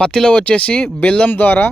పత్తిలో వచ్చేసి బెల్లం ద్వారా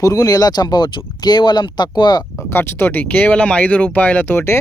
పురుగుని ఎలా చంపవచ్చు? కేవలం తక్కువ ఖర్చుతోటి కేవలం ఐదు రూపాయలతోటే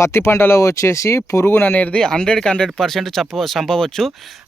పత్తి పంటలో వచ్చేసి పురుగును అనేది హండ్రెడ్కి హండ్రెడ్ పర్సెంట్ చంప చంపవచ్చు.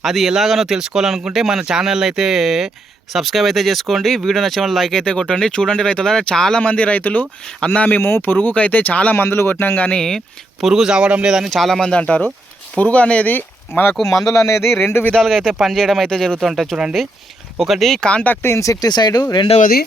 అది ఎలాగనో తెలుసుకోవాలనుకుంటే మన ఛానల్ అయితే సబ్స్క్రైబ్ అయితే చేసుకోండి. వీడియో నచ్చిన లైక్ అయితే కొట్టండి. చూడండి రైతులారా చాలామంది రైతులు అన్న మేము పురుగుకైతే చాలా మందులు కొట్టినాం కానీ పురుగు చావడం లేదని చాలామంది అంటారు. పురుగు అనేది మనకు మందులు అనేది రెండు విధాలుగా అయితే పనిచేయడం అయితే జరుగుతుంటుంది చూడండి. ఒకటి కాంటాక్ట్ ఇన్సెక్టిసైడ్ రెండవది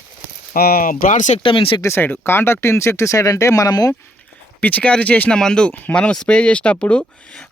broad spectrum insecticide contact insecticide అంటే మనము పిచికారి చేసిన మందు మనం స్ప్రే చేసేటప్పుడు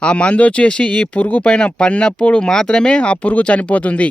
ఆ మందు వచ్చేసి ఈ పురుగు పైన పడినప్పుడు మాత్రమే ఆ పురుగు చనిపోతుంది.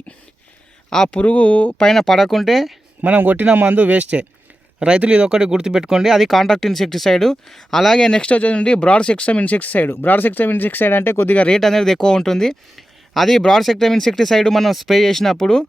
ఆ పురుగు పైన పడకుంటే మనం కొట్టిన మందు వేస్టే రైతులు ఇది ఒకటి గుర్తుపెట్టుకోండి. అది కాంట్రాక్ట్ ఇన్సెక్టిసైడ్. అలాగే నెక్స్ట్ వచ్చేసి broad spectrum insecticide. Broad spectrum insecticide అంటే కొద్దిగా రేట్ అనేది ఎక్కువ ఉంటుంది. అది బ్రాడ్ సెక్టమ్ ఇన్సెక్టిసైడ్ మనం స్ప్రే చేసినప్పుడు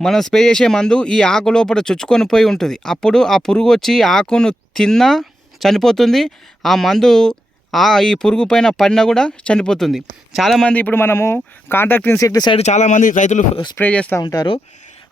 మనం స్ప్రే చేసే మందు ఈ ఆకు లోపల చొచ్చుకొని పోయి ఉంటుంది. అప్పుడు ఆ పురుగు వచ్చి ఆకును తిన్నా చనిపోతుంది. ఆ మందు ఆ ఈ పురుగు పైన పడినా కూడా చనిపోతుంది. చాలామంది ఇప్పుడు మనము కాంట్రాక్ట్ ఇన్సెక్టిసైడ్ చాలామంది రైతులు స్ప్రే చేస్తూ ఉంటారు.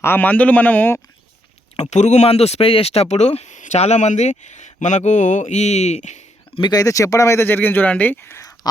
ఆ మందులు మనము పురుగు మందు స్ప్రే చేసేటప్పుడు చాలామంది మనకు ఈ మీకు అయితే చెప్పడం అయితే జరిగింది చూడండి.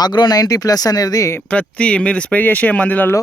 ఆగ్రో నైంటీ ప్లస్ అనేది ప్రతి మీరు స్ప్రే చేసే మందులలో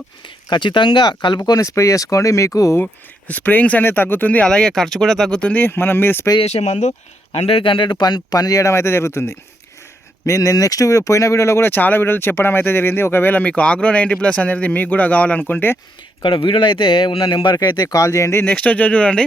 ఖచ్చితంగా కలుపుకొని స్ప్రే చేసుకోండి. మీకు స్ప్రేయింగ్స్ అనేది తగ్గుతుంది అలాగే ఖర్చు కూడా తగ్గుతుంది. మనం మీరు స్ప్రే చేసే మందు హండ్రెడ్కి హండ్రెడ్ పని పని చేయడం అయితే జరుగుతుంది. నేను నేను నెక్స్ట్ వీడియో పోయిన వీడియోలో కూడా చాలా వీడియోలు చెప్పడం అయితే జరిగింది. ఒకవేళ మీకు ఆగ్రో నైంటీ ప్లస్ అనేది మీకు కూడా కావాలనుకుంటే ఇక్కడ వీడియోలో అయితే ఉన్న నెంబర్కి అయితే కాల్ చేయండి. నెక్స్ట్ వచ్చి చూడండి.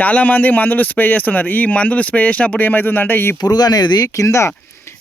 చాలామంది మందులు స్ప్రే చేస్తున్నారు. ఈ మందులు స్ప్రే చేసినప్పుడు ఏమవుతుందంటే ఈ పురుగు అనేది కింద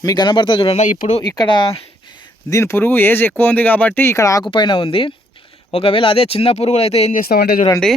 మీకు కనబడతా చూడండి. ఇప్పుడు ఇక్కడ దీని పురుగు ఏజ్ ఎక్కువ ఉంది కాబట్టి ఇక్కడ ఆకుపైన ఉంది. ఒకవేళ అదే చిన్న పురుగులు అయితే ఏం చేస్తామంటే చూడండి.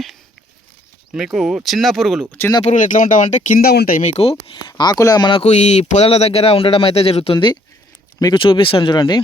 మీకు చిన్న పురుగులు. చిన్న పురుగులు ఎట్లా ఉంటామంటే కింద ఉంటాయి మీకు. ఆకుల మనకు ఈ పొదల దగ్గర ఉండడం అయితే జరుగుతుంది. మీకు చూపిస్తాను చూడండి.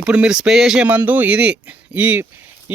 ఇప్పుడు మీరు స్ప్రే చేసే మందు ఇది ఈ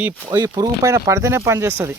ఈ ఈ పురుగు పైన పడితేనే పనిచేస్తుంది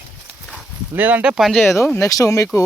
లేదంటే పనిచేయదు నెక్స్ట్ మీకు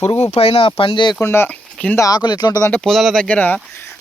పురుగు పైన పని చేయకుండా కింద ఆకులు ఎట్లా ఉంటుందంటే పొదల దగ్గర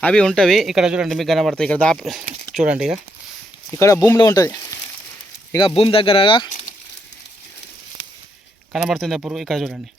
అవి ఉంటవి. ఇక్కడ చూడండి మీకు కనబడతాయి. ఇక్కడ దా చూడండి ఇక. ఇక్కడ భూమిలో ఉంటుంది. ఇక భూమి దగ్గరగా కనబడుతుంది ఆ పురుగు. ఇక్కడ చూడండి.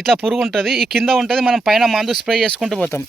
ఇట్లా పురుగు ఉంటుంది ఈ కింద ఉంటుంది మనం పైన మందు స్ప్రే చేసుకుంటూ పోతాం.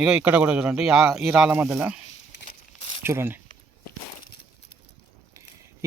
ఇగో ఇక్కడ కూడా చూడండి ఈ రాళ్ళ మధ్యలో. చూడండి.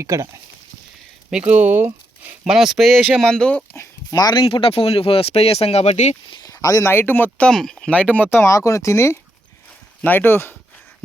ఇక్కడ. మీకు మనం స్ప్రే చేసే మందు మార్నింగ్ పూట స్ప్రే చేస్తాం కాబట్టి అది నైట్ మొత్తం నైట్ మొత్తం ఆకుని తిని నైటు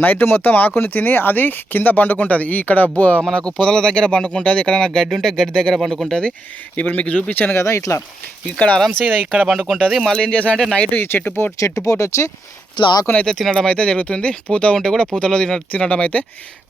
నైట్ మొత్తం ఆకుని తిని అది కింద పండుకుంటుంది. ఇక్కడ మనకు పొదల దగ్గర పండుకుంటుంది ఇక్కడ గడ్డి ఉంటే గడ్డి దగ్గర పండుకుంటుంది. ఇప్పుడు మీకు చూపించాను కదా ఇట్లా. ఇక్కడ ఆరామ్సే ఇక్కడ పండుకుంటుంది. మళ్ళీ ఏం చేస్తానంటే నైట్ ఈ చెట్టు పోటు చెట్టు పోటు వచ్చి ఇట్లా ఆకును అయితే తినడం అయితే జరుగుతుంది. పూత ఉంటే కూడా పూతలో తిన తినడం అయితే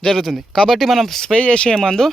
జరుగుతుంది. కాబట్టి మనం స్ప్రే చేసే మందు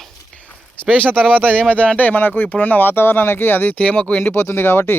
స్ప్రే చేసిన తర్వాత ఏమవుతుందంటే మనకు ఇప్పుడున్న వాతావరణానికి అది తేమకు ఎండిపోతుంది కాబట్టి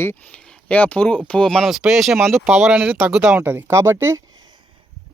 ఇక పురుగు మనం స్ప్రే చేసే మందు పవర్ అనేది తగ్గుతూ ఉంటుంది. కాబట్టి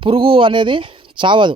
పురుగు అనేది చావదు.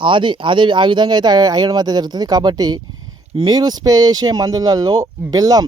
అది అదే ఆ విధంగా అయితే అయ్యడం అయితే జరుగుతుంది. కాబట్టి మీరు స్ప్రే చేసే మందులలో బెల్లం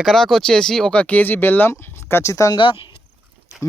ఎకరాకు వచ్చేసి ఒక కేజీ బెల్లం ఖచ్చితంగా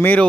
మీరు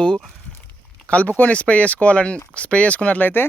కలుపుకొని స్ప్రే చేసుకోవాలని స్ప్రే చేసుకున్నట్లయితే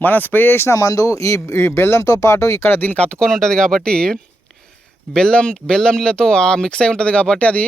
మనం స్ప్రే చేసిన మందు ఈ ఈ బెల్లంతో పాటు ఇక్కడ దీనికి అతుకొని ఉంటుంది కాబట్టి బెల్లం బెల్లం నీళ్ళతో ఆ మిక్స్ అయి ఉంటుంది కాబట్టి అది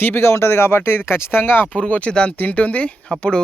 తీపిగా ఉంటుంది కాబట్టి ఇది ఖచ్చితంగా ఆ పురుగు వచ్చి దాన్ని తింటుంది. అప్పుడు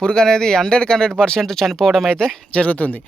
పురుగు అనేది హండ్రెడ్కి హండ్రెడ్ పర్సెంట్ చనిపోవడం అయితే జరుగుతుంది.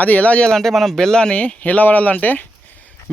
అది ఎలా చేయాలంటే మనం బెల్లాన్ని ఎలా వాడాలంటే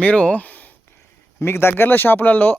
మీరు మీకు దగ్గరలో షాపులలో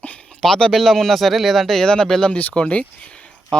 పాత బెల్లం ఉన్నా సరే లేదంటే ఏదైనా బెల్లం తీసుకోండి.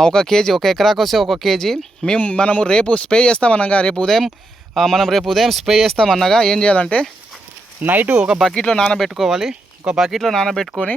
ఒక కేజీ ఒక ఎకరాకు వస్తే ఒక కేజీ. మేము మనము రేపు స్ప్రే చేస్తామనగా రేపు ఉదయం మనం రేపు ఉదయం స్ప్రే చేస్తామన్నగా ఏం చేయాలంటే నైటు ఒక బకెట్లో నానబెట్టుకోవాలి. ఒక బకెట్లో నానబెట్టుకొని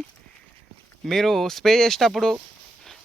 మీరు స్ప్రే చేసేటప్పుడు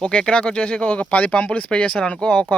ఒక ఎకరాకు వచ్చేసి ఒక పది పంపులు స్ప్రే చేస్తారు అనుకో ఒక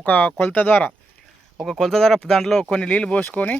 ఒక కొలత ద్వారా ఒక కొలత ద్వారా దాంట్లో కొన్ని నీళ్ళు పోసుకొని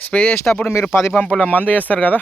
స్ప్రే చేసేటప్పుడు మీరు పది పంపుల మందు వేస్తారు కదా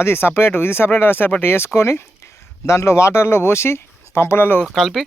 అది సపరేట్ ఇది సపరేట్ అది సపరేట్ వేసుకొని దాంట్లో వాటర్లో పోసి పంపులలో కలిపి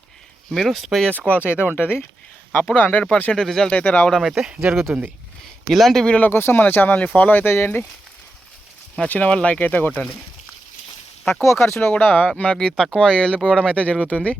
మీరు స్ప్రే చేసుకోవాల్సి అయితే ఉంటుంది. అప్పుడు హండ్రెడ్ పర్సెంట్ రిజల్ట్ అయితే రావడం అయితే జరుగుతుంది. ఇలాంటి వీడియోల కోసం మన ఛానల్ని ఫాలో అయితే చేయండి. నచ్చిన వాళ్ళు లైక్ అయితే కొట్టండి. తక్కువ ఖర్చులో కూడా మనకి తక్కువ వెళ్ళిపోవడం అయితే జరుగుతుంది.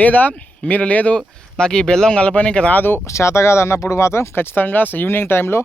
లేదా మీరు లేదు నాకు ఈ బెల్లం కలపడానికి రాదు చేత కాదు అన్నప్పుడు మాత్రం ఖచ్చితంగా ఈవినింగ్ టైంలో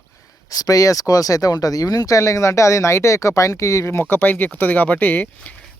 స్ప్రే చేసుకోవాల్సి అయితే ఉంటుంది. ఈవినింగ్ టైంలో ఏంటంటే అది నైటే ఎక్కువ పైనకి మొక్క పైనకి ఎక్కుతుంది కాబట్టి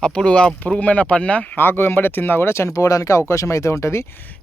అప్పుడు ఆ పురుగుమైన పడిన ఆకు వెంబడి తిన్నా కూడా చనిపోవడానికి అవకాశం అయితే ఉంటుంది.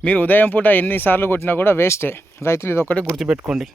మీరు ఉదయం పూట ఎన్నిసార్లు కొట్టినా కూడా వేస్టే. రైతులు ఇది ఒకటి గుర్తుపెట్టుకోండి.